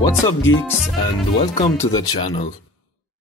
What's up, geeks, and welcome to the channel.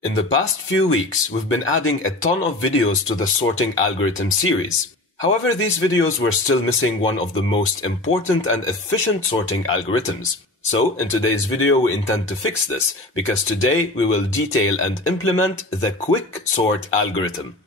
In the past few weeks, we've been adding a ton of videos to the sorting algorithm series. However, these videos were still missing one of the most important and efficient sorting algorithms. So, in today's video, we intend to fix this, because today we will detail and implement the quick sort algorithm.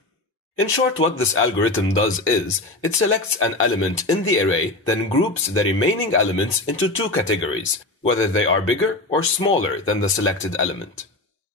In short, what this algorithm does is, it selects an element in the array, then groups the remaining elements into two categories, whether they are bigger or smaller than the selected element.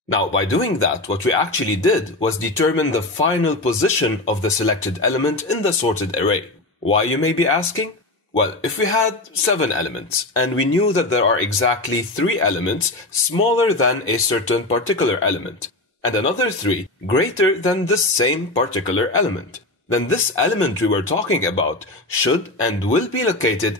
Now, by doing that, what we actually did was determine the final position of the selected element in the sorted array. Why, you may be asking? Well, if we had seven elements, and we knew that there are exactly three elements smaller than a certain particular element, and another three greater than the same particular element, then this element we were talking about should and will be located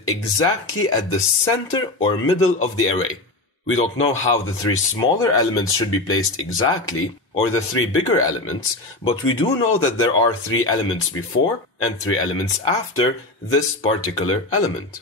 exactly at the center or middle of the array. We don't know how the three smaller elements should be placed exactly, or the three bigger elements, but we do know that there are three elements before and three elements after this particular element.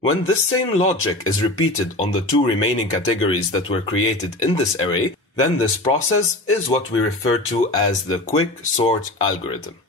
When this same logic is repeated on the two remaining categories that were created in this array, then this process is what we refer to as the quick sort algorithm.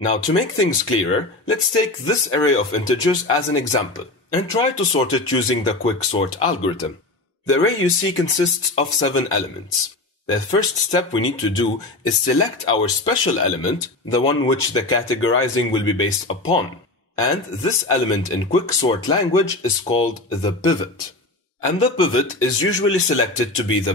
Now to make things clearer, let's take this array of integers as an example and try to sort it using the quick sort algorithm. The array you see consists of seven elements. The first step we need to do is select our special element, the one which the categorizing will be based upon. And this element in quicksort language is called the pivot. And the pivot is usually selected to be the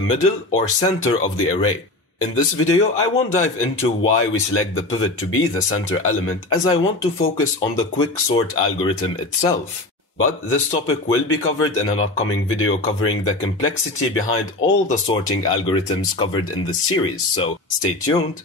middle or center of the array. In this video, I won't dive into why we select the pivot to be the center element as I want to focus on the quick sort algorithm itself. But this topic will be covered in an upcoming video covering the complexity behind all the sorting algorithms covered in this series, so stay tuned.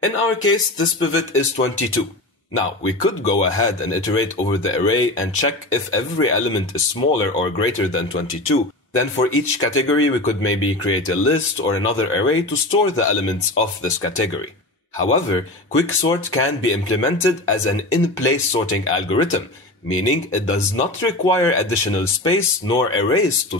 In our case, this pivot is 22. Now, we could go ahead and iterate over the array and check if every element is smaller or greater than 22, then for each category, we could maybe create a list or another array to store the elements of this category. However, quicksort can be implemented as an in-place sorting algorithm, meaning it does not require additional space nor arrays to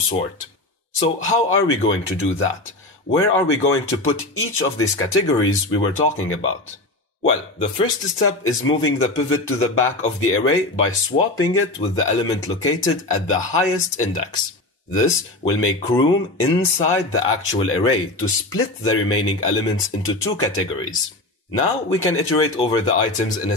sort. So how are we going to do that? Where are we going to put each of these categories we were talking about? Well, the first step is moving the pivot to the back of the array by swapping it with the element located at the highest index. This will make room inside the actual array to split the remaining elements into two categories. Now we can iterate over the items in a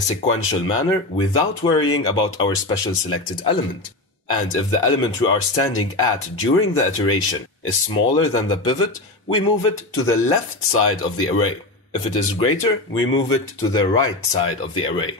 sequential manner without worrying about our special selected element. And if the element we are standing at during the iteration is smaller than the pivot, we move it to the left side of the array. If it is greater, we move it to the right side of the array.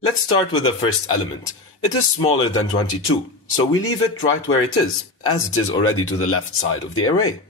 Let's start with the first element. It is smaller than 22, so we leave it right where it is, as it is already to the left side of the array.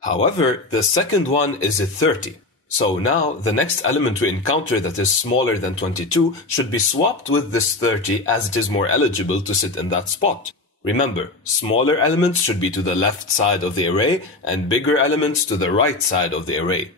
However, the second one is a 30. So now, the next element we encounter that is smaller than 22 should be swapped with this 30 as it is more eligible to sit in that spot. Remember, smaller elements should be to the left side of the array and bigger elements to the right side of the array.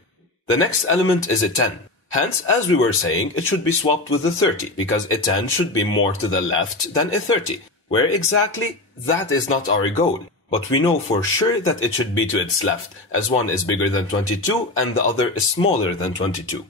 The next element is a 10. Hence, as we were saying, it should be swapped with a 30 because a 10 should be more to the left than a 30. Where exactly? That is not our goal. But we know for sure that it should be to its left, as one is bigger than 22 and the other is smaller than 22.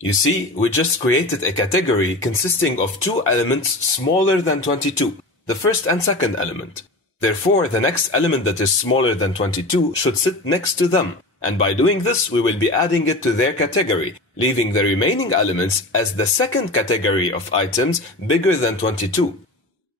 You see, we just created a category consisting of two elements smaller than 22, the first and second element. Therefore, the next element that is smaller than 22 should sit next to them, and by doing this, we will be adding it to their category, leaving the remaining elements as the second category of items bigger than 22.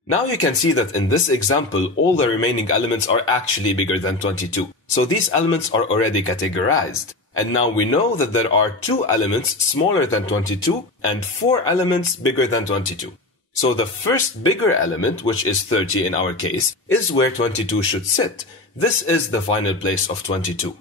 Now you can see that in this example, all the remaining elements are actually bigger than 22. So these elements are already categorized. And now we know that there are two elements smaller than 22 and four elements bigger than 22. So the first bigger element, which is 30 in our case, is where 22 should sit. This is the final place of 22.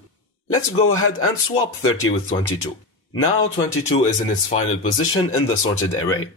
Let's go ahead and swap 30 with 22. Now 22 is in its final position in the sorted array.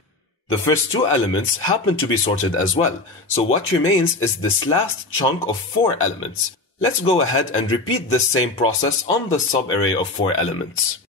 The first two elements happen to be sorted as well, so what remains is this last chunk of four elements. Let's go ahead and repeat the same process on the subarray of four elements.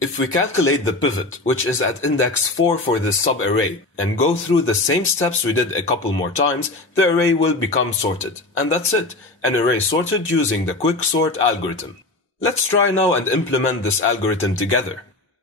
If we calculate the pivot, which is at index 4 for this subarray, and go through the same steps we did a couple more times, the array will become sorted. And that's it, an array sorted using the quicksort algorithm. Let's try now and implement this algorithm together.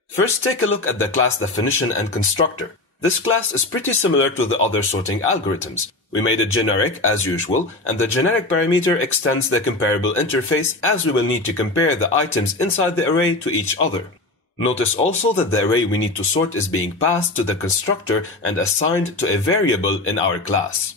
First, take a look at the class definition and constructor. This class is pretty similar to the other sorting algorithms. We made it generic as usual, and the generic parameter extends the comparable interface as we will need to compare the items inside the array to each other. Notice also that the array we need to sort is being passed to the constructor and assigned to a variable in our class.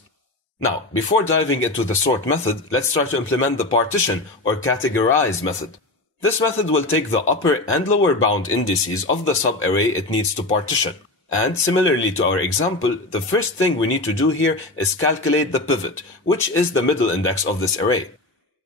Now, before diving into the sort method, let's try to implement the partition or categorize method. This method will take the upper and lower bound indices of the subarray it needs to partition. And similarly to our example, the first thing we need to do here is calculate the pivot, which is the middle index of this array.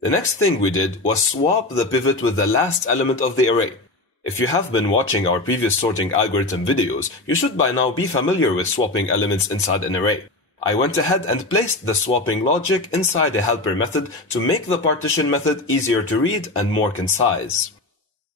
The next thing we did was swap the pivot with the last element of the array. If you have been watching our previous sorting algorithm videos, you should by now be familiar with swapping elements inside an array. I went ahead and placed the swapping logic inside a helper method to make the partition method easier to read and more concise.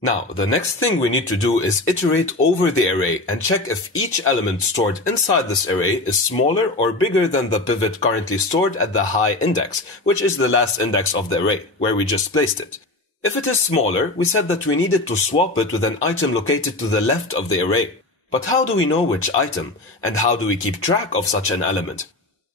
Now, the next thing we need to do is iterate over the array and check if each element stored inside this array is smaller or bigger than the pivot currently stored at the high index, which is the last index of the array, where we just placed it. If it is smaller, we said that we needed to swap it with an item located to the left of the array. But how do we know which item? And how do we keep track of such an element?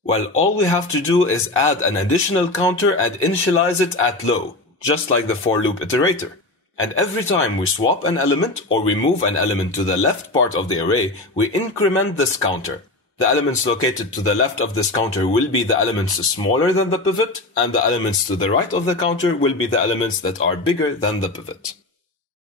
Well, all we have to do is add an additional counter and initialize it at low, just like the for loop iterator. And every time we swap an element or we move an element to the left part of the array, we increment this counter. The elements located to the left of this counter will be the elements smaller than the pivot, and the elements to the right of the counter will be the elements that are bigger than the pivot.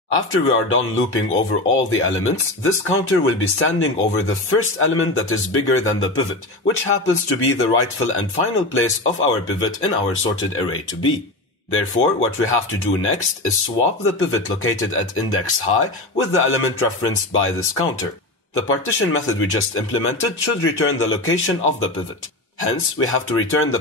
After we are done looping over all the elements, this counter will be standing over the first element that is bigger than the pivot, which happens to be the rightful and final place of our pivot in our sorted array to be. Therefore, what we have to do next is swap the pivot located at index high with the element referenced by this counter. The partition method we just implemented should return the location of the pivot. Hence, we have to return the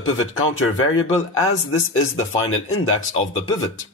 pivot counter variable as this is the final index of the pivot.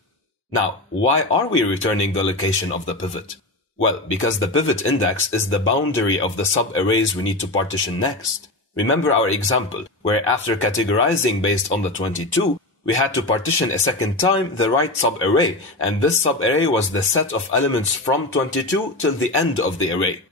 Now, why are we returning the location of the pivot? Well, because the pivot index is the boundary of the subarrays we need to partition next. Remember our example, where after categorizing based on the 22, we had to partition a second time the right subarray, and this subarray was the set of elements from 22 till the end of the array.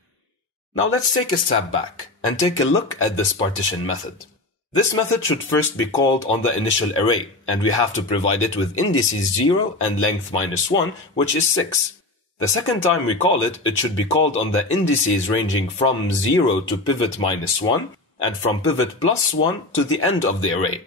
Now let's take a step back and take a look at this partition method. This method should first be called on the initial array, and we have to provide it with indices 0 and length minus 1, which is 6. The second time we call it, it should be called on the indices ranging from 0 to pivot minus 1, and from pivot plus 1 to the end of the array.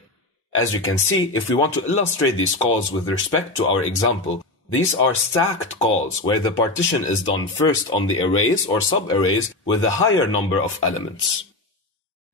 As you can see, if we want to illustrate these calls with respect to our example, these are stacked calls where the partition is done first on the arrays or subarrays with a higher number of elements.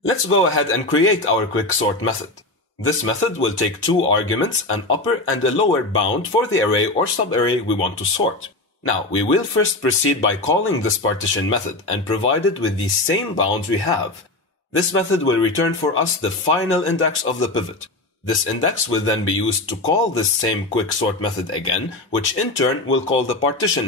Let's go ahead and create our quicksort method. This method will take two arguments, an upper and a lower bound for the array or subarray we want to sort. Now, we will first proceed by calling this partition method and provide it with the same bounds we have. This method will return for us the final index of the pivot, this index will then be used to call this same quicksort method again, which in turn will call the partition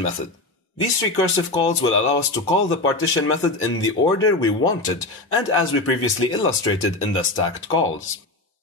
method. These recursive calls will allow us to call the partition method in the order we want it and as we previously illustrated in the stacked calls.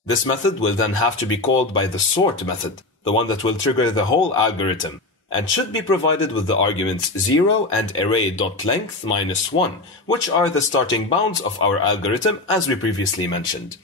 This method will then have to be called by the sort method, the one that will trigger the whole algorithm, and should be provided with the arguments 0 and array.length minus 1, which are the starting bounds of our algorithm as we previously mentioned.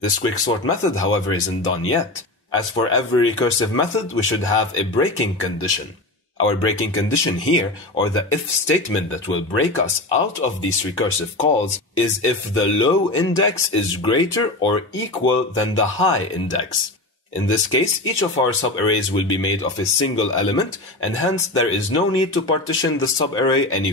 This quicksort method, however, isn't done yet. As for every recursive method, we should have a breaking condition. Our breaking condition here, or the if statement that will break us out of these recursive calls, is if the low index is greater or equal than the high index. In this case, each of our subarrays will be made of a single element, and hence there is no need to partition the subarray any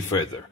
further.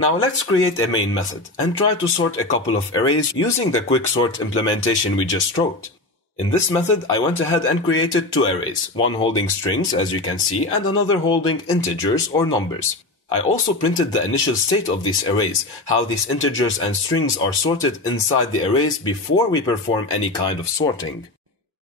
Now let's create a main method and try to sort a couple of arrays using the quicksort implementation we just wrote. In this method, I went ahead and created two arrays, one holding strings as you can see and another holding integers or numbers. I also printed the initial state of these arrays, how these integers and strings are sorted inside the arrays before we perform any kind of sorting.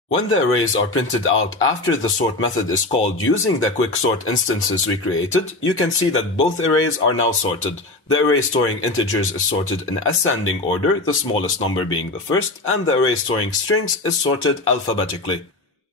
When the arrays are printed out after the sort method is called using the quicksort instances we created, you can see that both arrays are now sorted. The array storing integers is sorted in ascending order, the smallest number being the first, and the array storing strings is sorted alphabetically.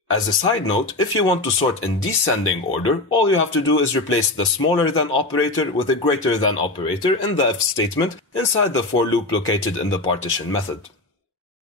As a side note, if you want to sort in descending order, all you have to do is replace the smaller than operator with a greater than operator in the if statement inside the for loop located in the partition method.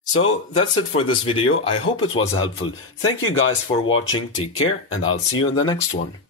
So that's it for this video. I hope it was helpful. Thank you guys for watching. Take care and I'll see you in the next one.